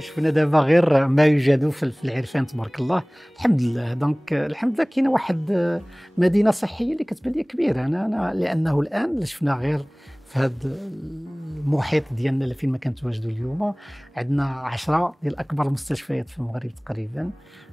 شفنا دابا غير ما يوجد في العرفان تبارك الله. الحمد لله. دونك الحمد لله كاينة واحد مدينة صحية اللي كتبان لي كبيرة. أنا, لأنه الآن شفنا غير في هذا المحيط ديالنا اللي فين ما كنتواجدوا اليوم. عندنا 10 ديال أكبر المستشفيات في المغرب تقريبا.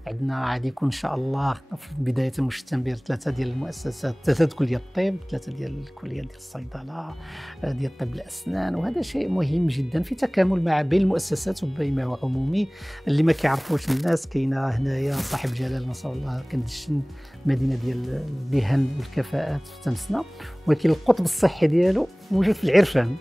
عندنا غادي يكون إن شاء الله في بداية المشتمل ثلاثة ديال المؤسسات ثلاثة كليات الطب ثلاثة ديال الكليات ديال الصيدلة ديال طب الأسنان. وهذا شيء مهم جدا في تكامل مع بين المؤسسات وبين ما هو عمومي. اللي ما كيعرفوش الناس كاينة هنايا صاحب جلاله نصر الله كندشن مدينة ديال المهن والكفاءات في تمسنا. ولكن القطب الصحي ديالو موجود في العرفان.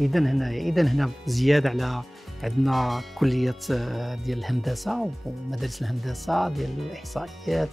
اذا هنا اذا هنا زيادة على عندنا كلية آه، ديال الهندسة ومدارس الهندسة ديال الإحصائيات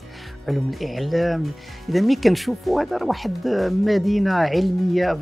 علوم الإعلام. اذا ملي كنشوفوا هذا واحد مدينة علمية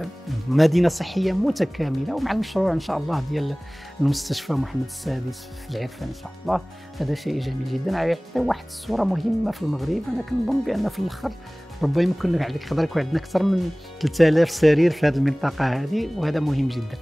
مدينة صحية متكاملة ومع المشروع إن شاء الله ديال المستشفى محمد السادس في العرفان إن شاء الله. هذا شيء جميل جدا. يعطي واحد الصورة مهمة في المغرب. أنا كنظن بأن في الآخر ربما يمكن عندك يقدر يكون عندنا أكثر من 3000 سرير في هذه المنطقة هذه وهذا مهم جدا.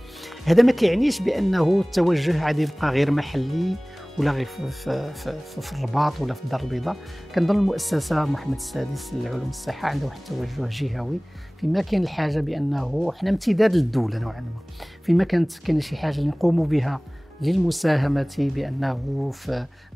هذا ما كيعنيش بأنه التوجه غادي يبقى غير محلي ولا غير في, في, في, في الرباط ولا في الدار البيضاء. كنظن المؤسسة محمد السادس للعلوم الصحه عندها واحد التوجه جهوي. فيما كاين الحاجة بأنه حنا امتداد للدولة نوعا ما. فيما كانت كاين شي حاجة اللي نقوموا بها للمساهمة بأنه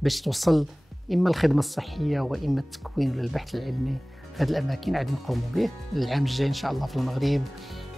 باش توصل إما الخدمة الصحية وإما التكوين ولا البحث العلمي في هذه الأماكن. غادي نقوموا به. العام الجاي إن شاء الله في المغرب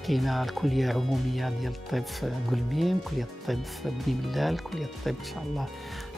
كاينة الكلية العمومية ديال الطب في قلبيم كلية الطب في بني ملال كلية الطب إن شاء الله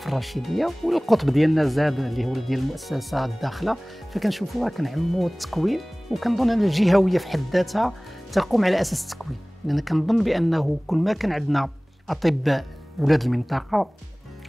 في الرشيدية. والقطب ديالنا زاد اللي هو ديال المؤسسة الداخلة. فكنشوفوها كنعموا التكوين وكنظن أن الجهوية في حد ذاتها تقوم على أساس التكوين. لأن كنظن بأنه كل ما كان عندنا أطباء ولاد المنطقة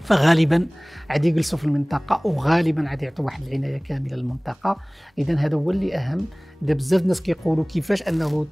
فغالبا غادي يجلسوا في المنطقة وغالبا غادي يعطوا واحد العناية كاملة للمنطقة. اذا هذا هو اللي أهم. بزاف الناس كيقولوا كيفاش أنه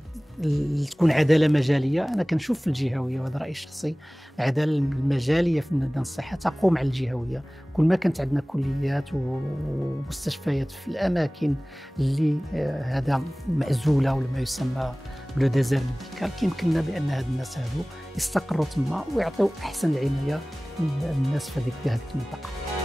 تكون عدالة مجالية. أنا كنشوف في الجهوية وهذا رأيي الشخصي العداله المجالية في ميدان الصحه تقوم على الجهوية. كل ما كانت عندنا كليات ومستشفيات في الأماكن اللي آه، هذا معزوله ولا ما يسمى ب le désert médical. كيمكننا بأن هاد الناس هادو يستقروا تما ويعطيو أحسن العناية للناس في هذيك المنطقة.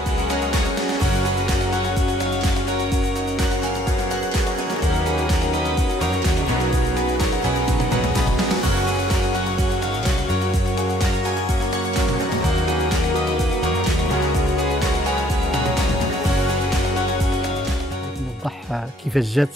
كيفاش جات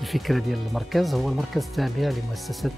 الفكرة ديال المركز. هو المركز تابع لمؤسسة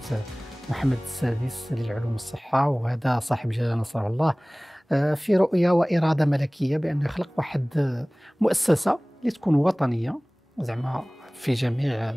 محمد السادس للعلوم الصحه وهذا صاحب جلالة نصر الله. آه، في رؤية وإرادة ملكية بانه يخلق واحد مؤسسة اللي تكون وطنية. زعما في جميع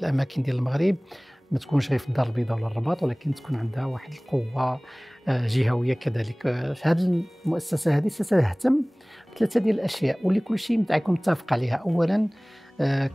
الأماكن ديال المغرب ما تكونش غير في الدار البيضاء ولا الرباط ولكن تكون عندها واحد القوة آه، جهوية كذلك. آه، هذه المؤسسة هذه ستهتم بثلاثة ديال الأشياء واللي كل شيء يكون متفق عليها. اولا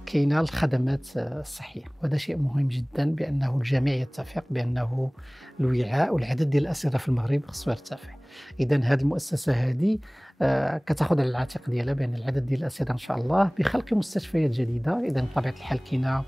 كاينة الخدمات الصحية وهذا شيء مهم جدا بأنه الجميع يتفق بأنه الوعاء والعدد ديال الاسره في المغرب خصو يرتفع. اذا هذه المؤسسة هذه آه، كتأخذ على العاتق ديالها بأن العدد ديال الاسره إن شاء الله بخلق مستشفيات جديدة. اذا بطبيعة الحال كاينة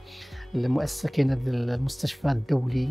المؤسسة كاينة المستشفى الدولي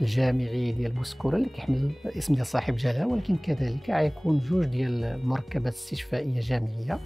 الجامعي ديال بوسكورة اللي كيحمل اسم ديال صاحب جلاله ولكن كذلك غيكون جوج ديال المركبات استشفائية جامعية.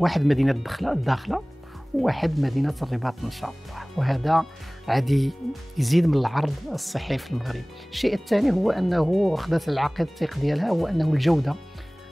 واحد مدينة الدخلة الداخلة. وواحد مدينة الرباط إن شاء الله وهذا غادي يزيد من العرض الصحي في المغرب. الشيء الثاني هو أنه خذت العقد الثقة ديالها هو انه الجودة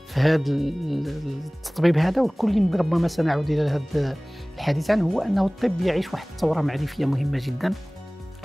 في هذا التطبيب هذا والكل ربما سنعود إلى هذا الحديث عنه هو أنه الطب يعيش واحد الثورة معرفية مهمة جدا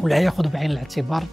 ولا يأخذ بعين الاعتبار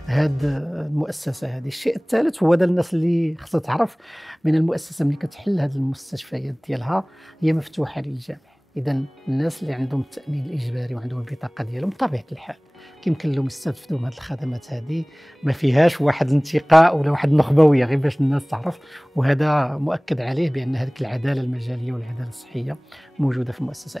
هذه المؤسسة هذه. الشيء الثالث هو هذا الناس اللي خصها تعرف من المؤسسة ملي كتحل هذه المستشفيات ديالها هي مفتوحة للجميع. إذا الناس اللي عندهم التأمين الإجباري وعندهم البطاقة ديالهم بطبيعة الحال كيمكن لهم يستافدوا من هذه الخدمات هذه ما فيهاش واحد الانتقاء ولا واحد النخبوية غير باش الناس تعرف وهذا مؤكد عليه بأن هذيك العدالة المجالية والعدالة الصحية موجودة في المؤسسة.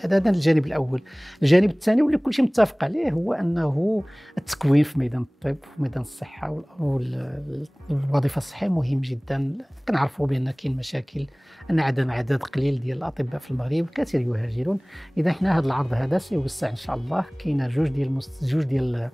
هذا الجانب الأول. الجانب الثاني واللي كل شيء متفق عليه هو أنه التكوين في ميدان الطب في ميدان الصحة والوظيفة الصحية مهم جدا. كنعرفوا بأن كاين مشاكل أن عدم عدد قليل ديال الأطباء في المغرب كثير يهاجرون إذا حنا هذا العرض هذا سيوسع إن شاء الله. كاينة جوج ديال جوج ديال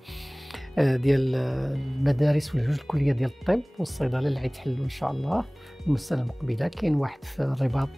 آه، ديال المدارس والجوج الكلية ديال الطب والصيدلة اللي غيتحلوا إن شاء الله المساله المقبله كاين واحد في الرباط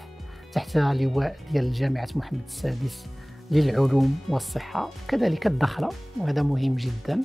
تحت لواء ديال جامعة محمد السادس. للعلوم والصحة. كذلك الدخلة وهذا مهم جدا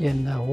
لأنه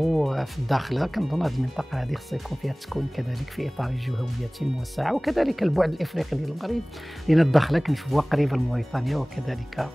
في الداخلة كنظن هذه المنطقة هذه خصها يكون فيها التكوين كذلك في إطار جهوية موسعة. وكذلك البعد الإفريقي ديال المغرب لأن الداخلة كنشوفوها قريبة لموريتانيا وكذلك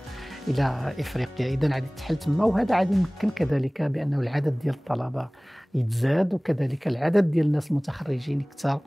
إلى إفريقيا. اذا غادي تحل تما وهذا غادي يمكن كذلك بأنه العدد ديال الطلبة يتزاد وكذلك العدد ديال الناس المتخرجين يكثر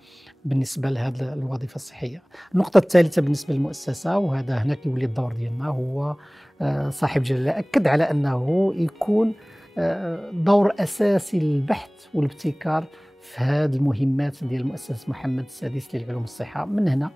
بالنسبة لهذه الوظيفة الصحية. النقطة الثالثة بالنسبة للمؤسسة وهذا هنا كيولي الدور ديالنا هو آه، صاحب جلالة أكد على أنه يكون آه، دور أساسي للبحث والابتكار في هذه المهمات ديال مؤسسة محمد السادس للعلوم الصحة من هنا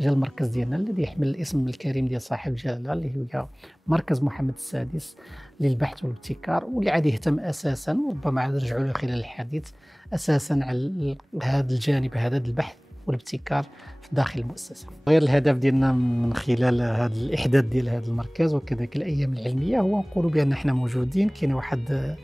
جا المركز ديالنا الذي يحمل الاسم الكريم ديال صاحب الجلاله اللي هو مركز محمد السادس للبحث والابتكار واللي عاد يهتم أساسا وربما عاد نرجعوا له خلال الحديث أساسا على هذا الجانب هذا البحث والابتكار في داخل المؤسسة. غير الهدف ديالنا من خلال هذا الإحداث ديال هذا المركز وكذلك الأيام العلمية هو نقولوا بأن إحنا موجودين كاين واحد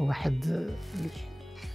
واحد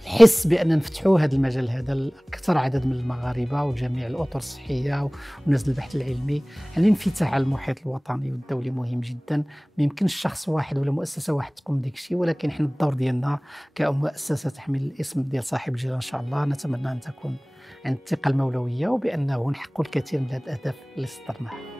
الحس بأن نفتحوا هذا المجال هذا لأكثر عدد من المغاربة وجميع الأطر الصحية وناس البحث العلمي. يعني الانفتاح على المحيط الوطني والدولي مهم جدا. ما يمكنش شخص واحد ولا مؤسسة واحد تقوم بديك الشيء ولكن إحنا الدور ديالنا كمؤسسة تحمل الاسم ديال صاحب الجلاله إن شاء الله. نتمنى أن تكون عند الثقة المولوية وبأنه نحقق الكثير من هذه الأهداف اللي سطرناها